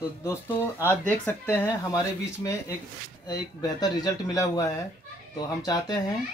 तो दोस्तों आज देख सकते हैं हमारे बीच में एक एक बेहतर रिज़ल्ट मिला हुआ है। तो हम चाहते हैं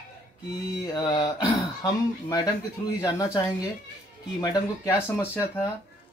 कि अ, हम मैडम के थ्रू ही जानना चाहेंगे कि मैडम को क्या समस्या था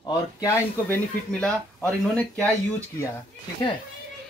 और क्या इनको बेनिफिट मिला और इन्होंने क्या यूज़ किया ठीक है?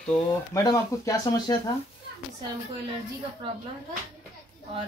तो मैडम आपको क्या समस्या था? इससे हमको एलर्जी का प्रॉब्लम था और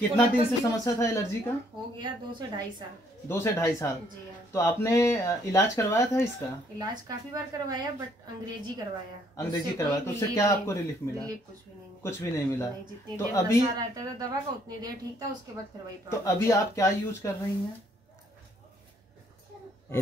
कितना दिन से समस्या था एलर्जी का? हो गया दो से ढाई साल। दो से ढाई साल। जी। तो आपने इलाज करवाया था इसका? इलाज काफ़ी बार करवाया बट अंग्रेज़ी करवाया। अंग्रेज़ी करवाया तो उससे क्या आपको रिलीफ मिला? कुछ भी नहीं मिला। कुछ भी नहीं मिला। नहीं, तो अभी रहता था दवा का उतनी देर ठीक था उसके बाद फिर वही तो अभी आप क्या यूज़ कर रही हैं?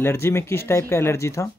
एलर्जी में किस टाइप का एलर्जी था?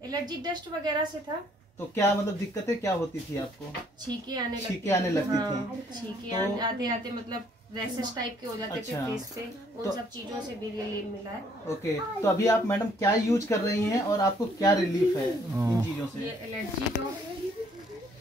एलर्जी डस्ट वगैरह से था। तो क्या मतलब दिक्कतें क्या होती थी आपको? छींके आने लगती छींके आने लगती हाँ, थी। छींके तो- आते आते मतलब रैसेस टाइप के हो जाते अच्छा। थे फेस पे। उन तो- सब चीज़ों से भी रिलीफ मिला है। ओके तो अभी आप मैडम क्या यूज़ कर रही हैं और आपको क्या रिलीफ है इन चीज़ों ये से एलर्जी तो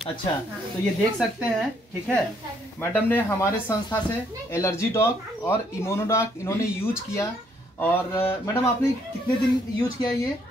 अच्छा तो ये देख सकते हैं ठीक है? मैडम ने हमारे संस्था से एलर्जी डॉग और इम्यूनोडॉग इन्होंने यूज़ किया। और मैडम आपने कितने दिन यूज़ किया ये? हो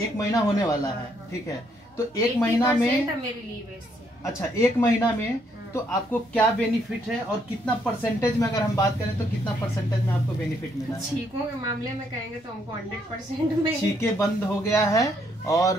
एक हो। महीना होने वाला है ठीक है। तो एक महीना में मेरी लीव अच्छा एक महीना में तो आपको क्या बेनिफिट है और कितना परसेंटेज में अगर हम बात करें तो कितना परसेंटेज में आपको बेनिफिट मिला है? छींकों के मामले में कहेंगे तो हमको हंड्रेड परसेंट में। छीके बंद हो गया है और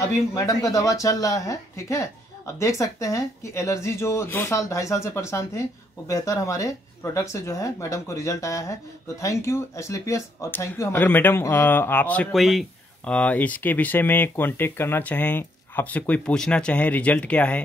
अभी मैडम का दवा चल रहा है ठीक है? अब देख सकते हैं कि एलर्जी जो दो साल ढाई साल से परेशान थे वो बेहतर हमारे प्रोडक्ट से जो है मैडम को रिज़ल्ट आया है। तो थैंक यू एसलीपीएस और थैंक यू अगर मैडम आपसे कोई अ, इसके विषय में कांटेक्ट करना चाहें आपसे कोई पूछना चाहें रिज़ल्ट क्या है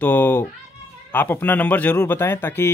तो आप अपना नंबर ज़रूर बताएँ ताकि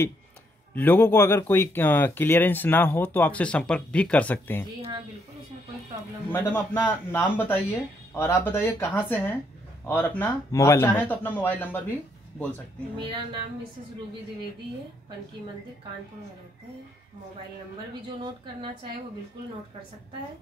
लोगों को अगर कोई क्लियरेंस ना हो तो आपसे संपर्क भी कर सकते हैं। जी हाँ बिल्कुल उसमें कोई प्रॉब्लम मैडम अपना नाम बताइए और आप बताइए कहाँ से हैं? और अपना मोबाइल नंबर। तो अपना मोबाइल नंबर भी बोल सकती हैं। मेरा नाम मिसेस रूबी द्विवेदी है पनकी मंदिर कानपुर में रहते हैं। मोबाइल नंबर भी जो नोट करना चाहे वो बिल्कुल नोट कर सकता है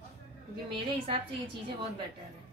क्योंकि मेरे हिसाब से ये चीज़ें बहुत बेटर है।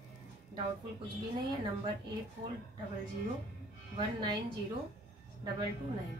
डाउटफुल कुछ भी नहीं है number eight four double zero one nine zero double two nine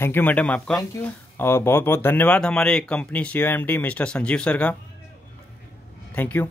thank you madam आपका। थैंक यू और बहुत बहुत धन्यवाद हमारे कंपनी सी मिस्टर संजीव सर का। Thank you